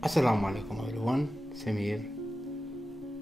Assalamu alaikum everyone, Samir.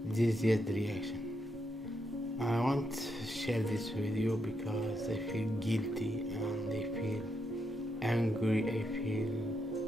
This is the reaction. I want to share this with you because I feel guilty and I feel angry, I feel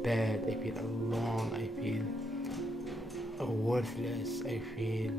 bad, I feel alone, I feel worthless, I feel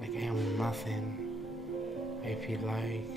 like I am nothing. I feel like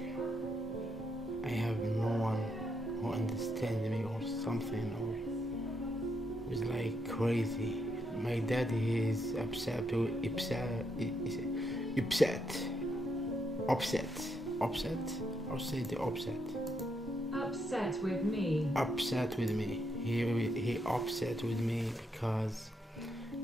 I have no one who understands me or something or is like crazy. My dad he is upset upset upset upset upset or say the upset Upset with me. upset with me. He he upset with me because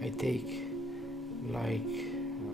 I take like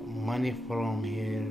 money from his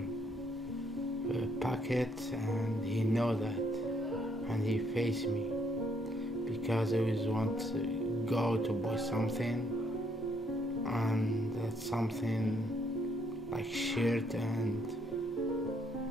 uh, pocket and he know that and he face me because I always want to go to buy something and that's something like shirt and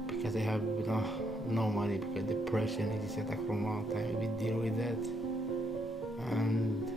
because I have no, no money because depression is attack from long time we deal with that. And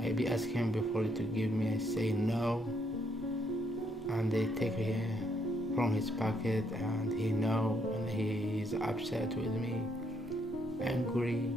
I be asking him before to give me I say no and they take him from his pocket and he know and he is upset with me angry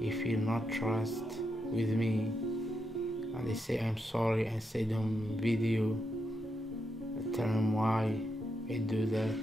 he feel not trust with me. And they say I'm sorry I say them video I tell him why I do that?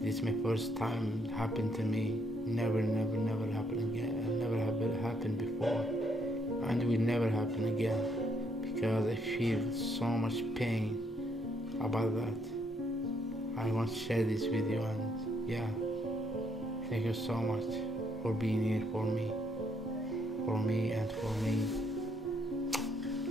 This is my first time it happened to me. Never never never happen again. Never have happened before. And it will never happen again. Because I feel so much pain about that. I want to share this with you and yeah thank you so much for being here for me for me and for me.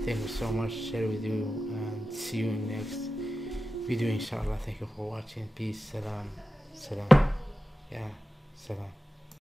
Thank you so much. Share with you and see you in next video inshallah. Thank you for watching. Peace. Salam. Salam. Yeah. Salam